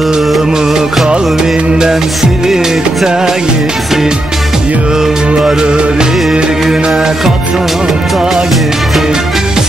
Adımı kalbinden silip de gittin. Yılları bir güne katıp da gittin.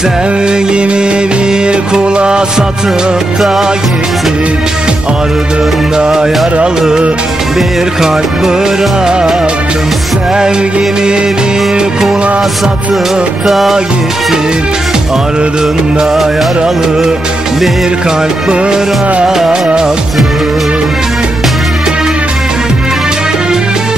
Sevgimi bir kula satıp da gittin. Ardında yaralı bir kalp bıraktın. Sevgimi bir kula satıp da gittin Ardında yaralı bir kalp bıraktın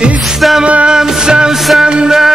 İstemem sevsen de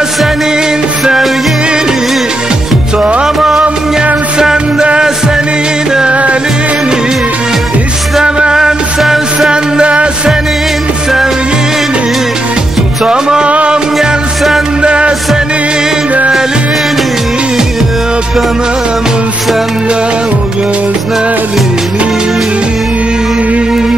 Öpemem ölsem de o gözlerini.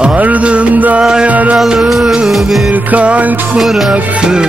Ardında yaralı bir kalp bıraktın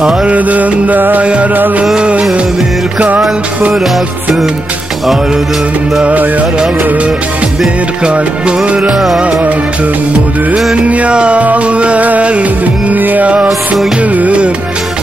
Ardında yaralı bir kalp bıraktın Ardında yaralı bir kalp bıraktın Bu dünya ver dünyası gülüm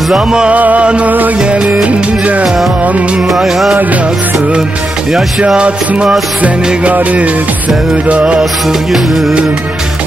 Zamanı gelince anlayacaksın. Yaşatmaz seni garip sevdası gülüm.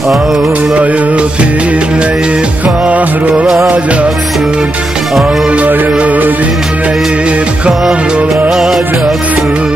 Ağlayıp inleyip kahrolacaksın. Ağlayıp inleyip kahrolacaksın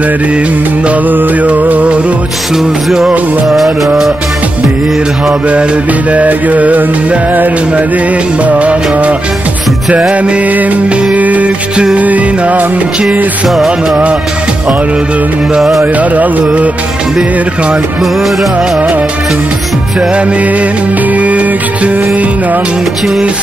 Gözlerim dalıyor uçsuz yollara. Bir haber bile göndermedin bana. Sitemim büyüktü inan ki sana Ardında yaralı bir kalp bıraktım. Sitemim büyüktü inan ki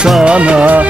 sana.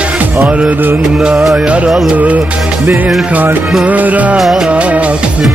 Ardında yaralı bir kalp bıraktım.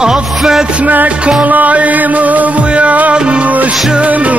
Affetmek kolay mı bu yanlışını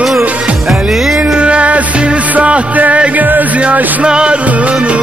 Elinle sil sahte gözyaşlarını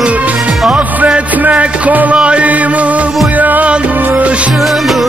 Affetmek kolay mı bu yanlışını?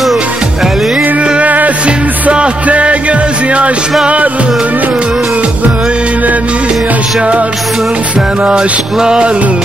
Elinle sil sahte gözyaşlarını Böyle mi yaşarsın sen aşkları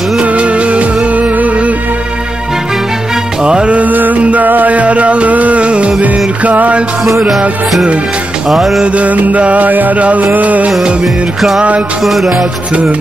Ardında yaralı bir kalp bıraktın. Ardında yaralı bir kalp bıraktın.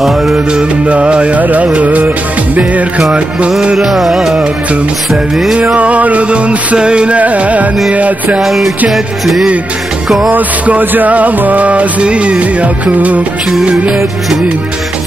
Ardında yaralı bir kalp bıraktım Seviyordun söyle niye terk ettin Koskoca maziyi yakıp kül ettin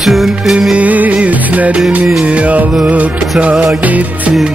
Tüm ümitlerimi alıp da gittin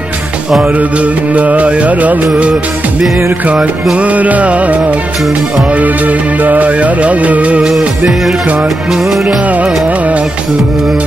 Ardında yaralı bir kalp bıraktın Ardında yaralı bir kalp bıraktın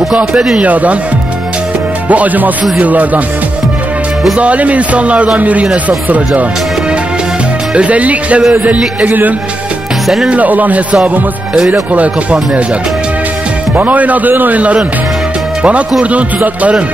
Bu kahpe dünyadan, bu acımasız yıllardan, bu zalim insanlardan bir gün hesap soracağım. Özellikle ve özellikle gülüm, seninle olan hesabımız öyle kolay kapanmayacak. Bana oynadığın oyunların, bana kurduğun tuzakların,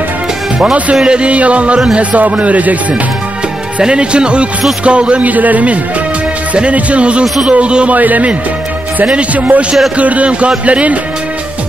bana söylediğin yalanların hesabını vereceksin. Senin için uykusuz kaldığım gecelerimin, senin için huzursuz olduğum ailemin, senin için boş yere kırdığım kalplerin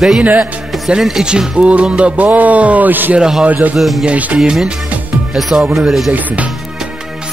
ve yine senin için uğrunda boş yere harcadığım gençliğimin hesabını vereceksin.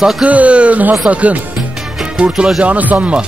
Sakın ha sakın kurtulacağını sanma.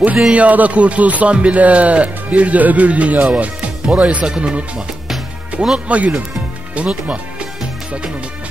Bu dünyada kurtulsan bile bir de öbür dünya var. Orayı sakın unutma. Unutma gülüm. Unutma. Sakın unutma.